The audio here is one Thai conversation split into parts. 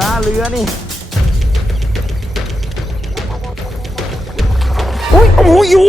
จับอยู่หน้าเรือนี่อุ้ยโอ้ยอยู่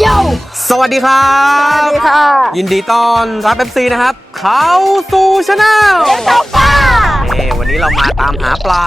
โย่สวัสดีครับ สวัสดีค่ะ ยินดีต้อนรับเอฟซีนะครับ เข้าสู่ช anel เจ้าจ้าป้านี่ วันนี้เรามาตามหาปลา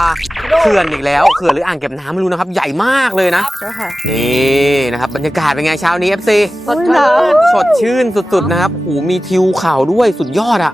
เขื่อนอีกแล้วเขื่อนหรืออ่างเก็บน้ำไม่รู้นะครับ ใหญ่มากเลยนะใช่ค่ะนี่นะครับบรรยากาศเป็นไงเช้านี้ FC สดชื่นสดชื่นสุดๆนะครับโอ้โหมีทิวเขาด้วยสุดยอดอะ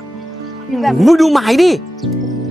แบบโอ้โหดูหมายดิ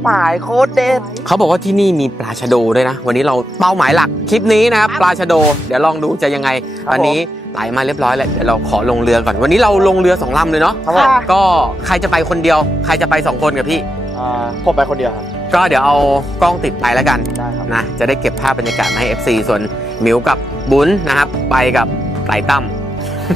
หมายโคตรเด็ดเขาบอกว่าที่นี่มีปลาชะโดด้วยนะ วันนี้เราเป้าหมายหลักคลิปนี้นะครับปลาชะโด เดี๋ยวลองดูจะยังไงตอนนี้ไหลมาเรียบร้อยแล้วเดี๋ยวเราขอลงเรือก่อนวันนี้เราลงเรือสองลำเลยเนาะครับผมค่ะก็ใครจะไปคนเดียว ใครจะไปสองคนกับพี่ อ่าผมไปคนเดียวครับก็เดี๋ยวเอากล้องติดไปแล้วกันได้ครับนะจะได้เก็บภาพบรรยากาศมาให้ FC ส่วนหมิวกับบุญนะครับ ไปกับไต่ตั้ม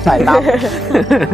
ใส่ตั้ม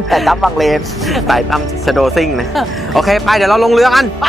แต่ตั้มบางเลนไต่ตั้มชะโดซิ่งนะ โอเค ไปเดี๋ยวเราลงเรือกัน ไป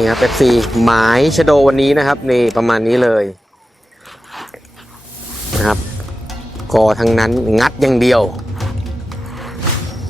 นี่ครับ FC หมายชโดวันนี้นะครับนี่ประมาณนี้เลยนะครับกอทั้งนั้นงัดอย่างเดียว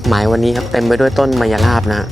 หมายวันนี้ครับเต็มไปด้วยต้นมายาลาบนะ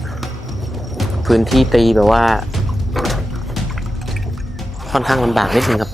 พื้นที่ตีแบบว่า ค่อนข้างลำบากนิดนึงครับ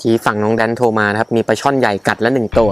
ื่อกี้ฝั่งน้องแดนโทรมานะครับ มีปลาช่อนใหญ่กัดแล้วหนึ่งตัว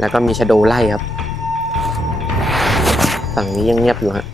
แล้วก็มีชะโดไล่ครับ ฝั่งนี้ยังเงียบอยู่ฮะ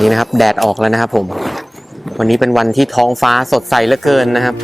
นี้นะครับแดดออกแล้วนะครับผม วันนี้เป็นวันที่ท้องฟ้าสดใสเหลือเกินนะครับ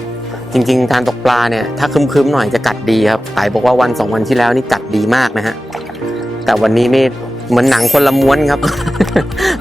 จริงๆการตกปลาเนี่ยถ้าคึมๆหน่อยจะกัดดีครับไต่บอกว่าวันสองวันที่แล้วนี่กัดดีมากนะฮะแต่วันนี้นี่เหมือนหนังคนละม้วนครับ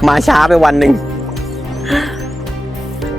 มาช้าไปวันหนึ่ง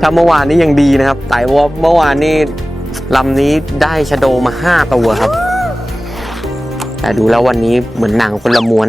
ถ้าเมื่อวานนี้ยังดีนะครับไต่บอกว่าเมื่อวานนี้ลำนี้ได้ชะโดมาห้าตัวครับ แต่ดูแล้ววันนี้เหมือนหนังคนละม้วน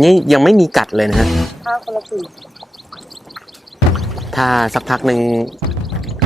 นี่ยังไม่มีกัดเลยนะฮะข้าวคนละสีถ้าสักพักหนึ่ง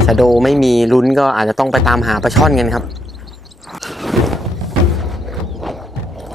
ชะโดไม่มีลุ้นก็อาจจะต้องไปตามหาปลาช่อนกันครับ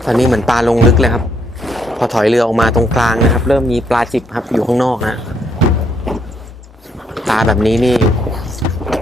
ตอนนี้เหมือนปลาลงลึกเลยครับ พอถอยเรือออกมาตรงกลางนะครับ เริ่มมีปลาจิบครับอยู่ข้างนอกนะปลาแบบนี้นี่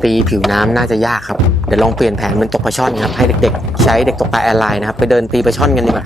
ตีผิวน้ำน่าจะยากครับ เดี๋ยวลองเปลี่ยนแผนเป็นตกปลาช่อนครับให้เด็กๆ ใช้เด็กตกปลาแอร์ไลน์นะครับ ไปเดินตีปลาช่อนกันดีกว่า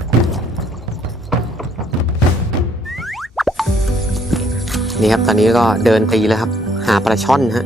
นี่ครับ ตอนนี้ก็เดินตีแล้วครับ หาปลาช่อนฮะ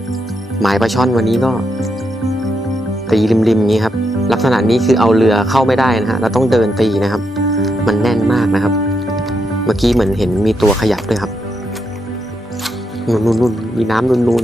หมายปลาช่อนวันนี้ก็ ตีริมๆนี้ครับ ลักษณะนี้คือเอาเรือเข้าไม่ได้นะฮะเราต้องเดินตีนะครับ มันแน่นมากนะครับ เมื่อกี้เหมือนเห็นมีตัวขยับด้วยครับนู่นนู่นมีน้ำนูน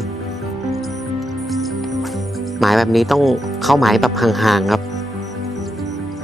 ๆหมายแบบนี้ต้องเข้าหมายแบบห่างๆครับ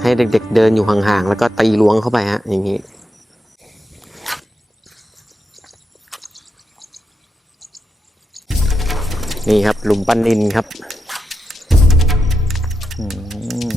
ให้เด็กๆเดินอยู่ห่างๆแล้วก็ตีล้วงเข้าไปฮะอย่างนี้ นี่ครับหลุมปันนินครับอืม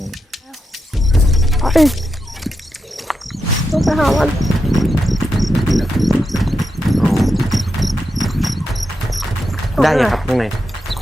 เอ้ยต้องไปหาวันได้ยังครับข้างใน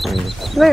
อืมนี่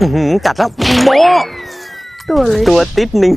อื้อหือกัดแล้วโบะตัวเล็กตัวติดหนึ่ง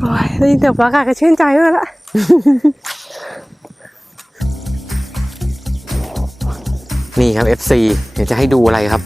โอ้ยได้ยินเสียงปลากาศก็ชื่นใจแล้วละ นี่ครับ FC เดี๋ยวจะให้ดูอะไรครับ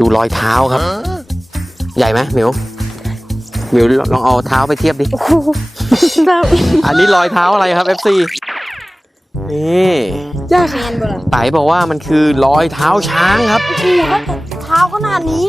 ดูรอยเท้าครับ ใหญ่ไหมเหมียวเหมียวลองเอาเท้าไปเทียบดิโอ้โหแล้วอันนี้รอยเท้าอะไรครับ FC นี่ยากแมนบ่ล่ะไต่บอกว่ามันคือรอยเท้าช้างครับ โอ้โหถ้าเท้าขนาดนี้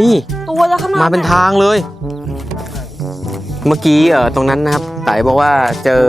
นี่ตัวจะขนาดมาเป็นไหทางเลย เมื่อกี้เอ่อตรงนั้นนะครับ ไต่บอกว่าเจอ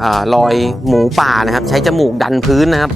เอ่อรอยหมูป่านะครับ ใช้จมูกดันพื้นนะครับ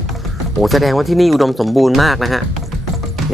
โอ้แสดงว่าที่นี่อุดมสมบูรณ์มากนะฮะ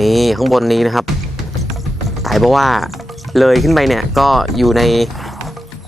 นี่ข้างบนนี้นะครับ ไต่บอกว่าเลยขึ้นไปเนี่ยก็อยู่ใน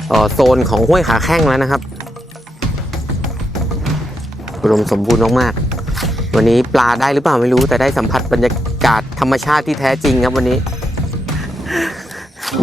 เอ่อโซนของห้วยขาแข้งแล้วนะครับ อุดมสมบูรณ์มากๆ วันนี้ปลาได้หรือเปล่าไม่รู้แต่ได้สัมผัสบรรยากาศธรรมชาติที่แท้จริงครับวันนี้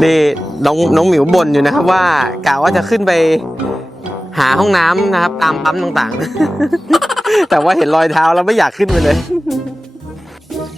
นี่น้องน้องหมิวบ่นอยู่นะครับว่ากะว่าจะขึ้นไปหาห้องน้ำนะครับ ตามปั๊มต่างๆ แต่ว่าเห็นรอยเท้าแล้วไม่อยากขึ้นไปเลย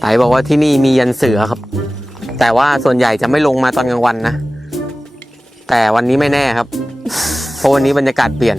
ไต่บอกว่าที่นี่มียันเสือครับ แต่ว่าส่วนใหญ่จะไม่ลงมาตอนกลางวันนะ แต่วันนี้ไม่แน่ครับ เพราะวันนี้บรรยากาศเปลี่ยน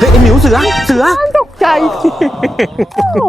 เฮ้ยไอหมิวเสือเสือตกใจโอ้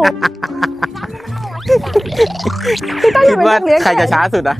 คิดว่าใครจะช้าสุดอะ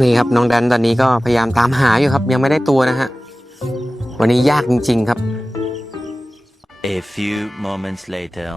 นี่ครับน้องแดนตอนนี้ก็พยายามตามหาอยู่ครับ ยังไม่ได้ตัวนะฮะ วันนี้ยากจริง ๆครับ A few moments later.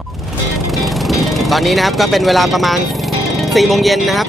ตอนนี้นะครับก็เป็นเวลาประมาณ4ี่โมงเย็นนะครับ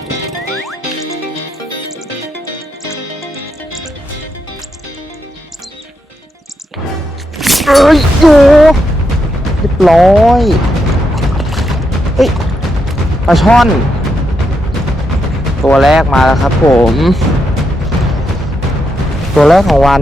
เอ้ยโอ้เรียบร้อยเอ้ยปลาช่อน ตัวแรกมาแล้วครับผม ตัวแรกของวัน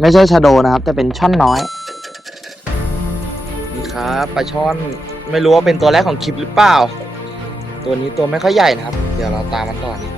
ไม่ใช่ชะโดนะครับ แต่เป็นช่อนน้อยนี่ครับปลาช่อนไม่รู้ว่าเป็นตัวแรกของคลิปหรือเปล่า ตัวนี้ตัวไม่ค่อยใหญ่นะครับ เดี๋ยวเราตามมันต่อนี่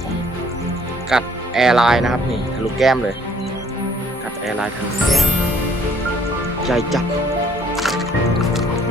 กัดแอร์ไลน์นะครับ นี่ทะลุแก้มเลย กัดแอร์ไลน์ทะลุแก้ม ใจจัด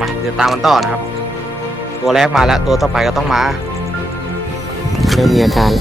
มาเดี๋ยวตามมันต่อนะครับ ตัวแรกมาแล้วตัวต่อไปก็ต้องมา เริ่มมีอาการ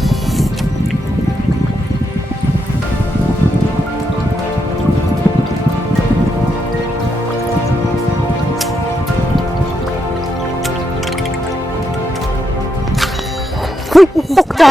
เฮ้ยตกใจ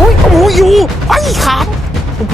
อ้ยโอ้ยอยู่ไอ้ขาด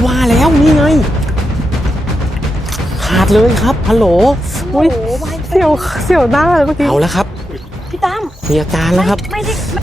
ว่าแล้วนี่ไง ขาดเลยครับฮัลโหลอุ้ยเสียวเสียวหน้าเลยเมื่อกี้เอาแล้วครับ พี่ตั้มมีอาการแล้วครับ ไม่ได้ไม่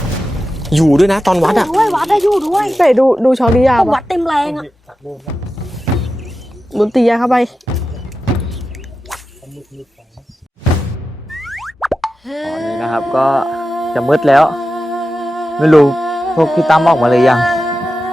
อยู่ด้วยนะตอนวัดอะด้วยวัดได้อยู่ด้วยไหนดูดูช้อนดิยาก็วัปะดเต็มแรงอะดนตรียาเข้าไปตอนนี้นะครับก็จะมืดแล้ว ไม่รู้พวกพี่ตั้มออกมาเลยยัง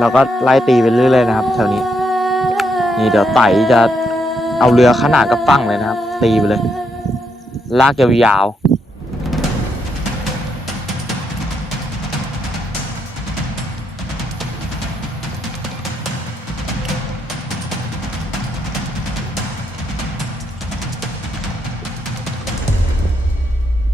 เราก็ไล่ตีไปเรื่อยๆนะครับแถวนี้ นี่เดี๋ยวไต่จะเอาเรือขนาดกับฝั่งเลยนะครับ ตีไปเลย ลากยาวๆ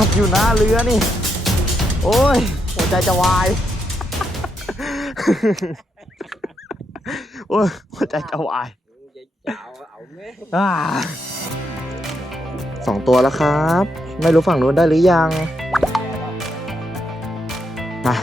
ขับอยู่หน้าเรือนี่ โอ้ย หัวใจจะวาย โอ้ย หัวใจจะวายอ่าสองตัวแล้วครับ ไม่รู้ฝั่งนู้นได้หรือยังมา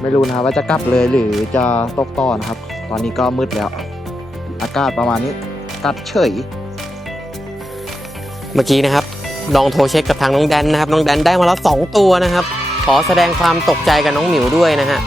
ไม่รู้นะครับว่าจะกลับเลยหรือจะตกต่อนะครับ ตอนนี้ก็มืดแล้ว อากาศประมาณนี้ กัดเฉย เมื่อกี้นะครับ ลองโทรเช็คกับทางน้องแดนนะครับ น้องแดนได้มาแล้วสองตัวนะครับ ขอแสดงความตกใจกับน้องหมิวด้วยนะฮะ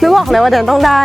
นึกบอกเลยว่าเดินต้องได้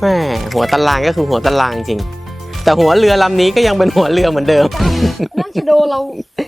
แหมหัวตารางก็คือหัวตารางจริง แต่หัวเรือลำนี้ก็ยังเป็นหัวเรือเหมือนเดิมนั่งชะโดเรา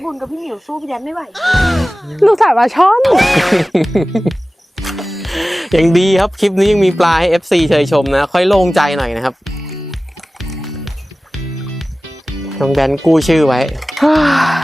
บุญกับพี่เหมียวสู้พี่ยันไม่ไหว ลูกสาวปลาช่อนยังดีครับคลิปนี้ยังมีปลาให้ FC เชยชมนะ ค่อยโล่งใจหน่อยนะครับ น้องแดนกู้ชื่อไว้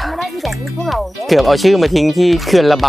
ไม่ได้ที่แต่นี่พวกเราแย่เกือบเอาชื่อมาทิ้งที่เขื่อนระบ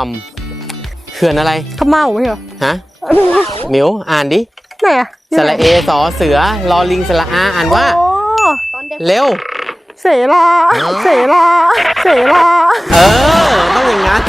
ำเขื่อนอะไร ขมเมาไม่เหรอฮะหมิวอ่านดิไหนอะสระเอสอเสือลอลิงสระอาอ่านว่า โอ้ตอนเด็กเร็ว เสลาเสลาเสลาเออ ต้องอย่างนั้น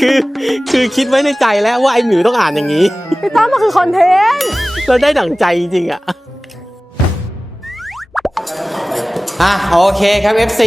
คือคือคิดไว้ในใจแล้วว่าไอ้หมิวต้องอ่านอย่างนี้ พี่ตั้มมันคือคอนเทนต์ เราได้ดั่งใจจริงๆอะ อะโอเคครับ FC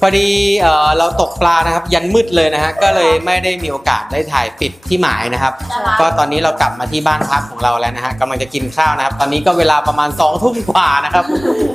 พอดีเอ่อเราตกปลานะครับ ยันมืดเลยนะฮะก็เลยไม่ได้มีโอกาสได้ถ่ายปิดที่หมายนะครับ ก็ตอนนี้เรากลับมาที่บ้านพักของเราแล้วนะฮะกำลังจะกินข้าวนะครับ ตอนนี้ก็เวลาประมาณ2องทุ่มกว่านะครับ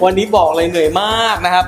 วันนี้บอกเลยเหนื่อยมากนะครับ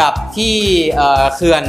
กับที่เอ่อเขื่อน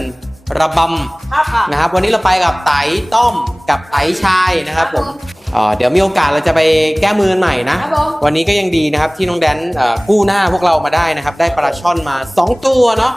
ระบำนะครับ วันนี้เราไปกับไตต้อมกับไตชายนะครับผม เอ่อเดี๋ยวมีโอกาสเราจะไปแก้มือกันใหม่นะครับผมวันนี้ก็ยังดีนะครับที่น้องแดนเอ่อกู้หน้าพวกเรามาได้นะครับ ได้ปลาช่อนมา 2 ตัวเนาะ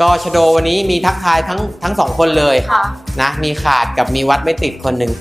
ก็ชโดวันนี้มีทักทายทั้งทั้งสองคนเลยค่ะนะมีขาดกับมีวัดไม่ติดคนหนึ่ง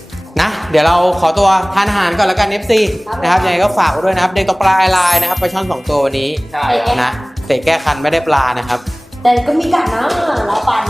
นะเดี๋ยวเราขอตัวทานอาหารก่อนแล้วกัน FC นะครับยังไงก็ฝากไว้ด้วยนะครับ เด็กตกปลาไอไลน์นะครับปลาช่อนสองตัววันนี้ใช่นะเตะแก้คันไม่ได้ปลานะครับ แต่ก็มีกัดนะเราปัน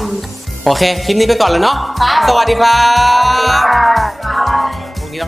โอเค คลิปนี้ไปก่อนแล้วเนาะครับสวัสดีครับพรุ่งนี้ต้อง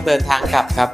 เดินทางกลับครับ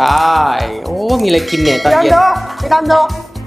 บายโอ้ มีอะไรกินเนี่ยตอนพี่ตั้มเย็นโดพี่ตั้มโด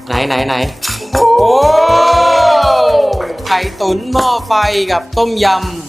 ไหนไหนไหนโอ้ไข่ตุ๋นหม้อไฟกับต้มยำ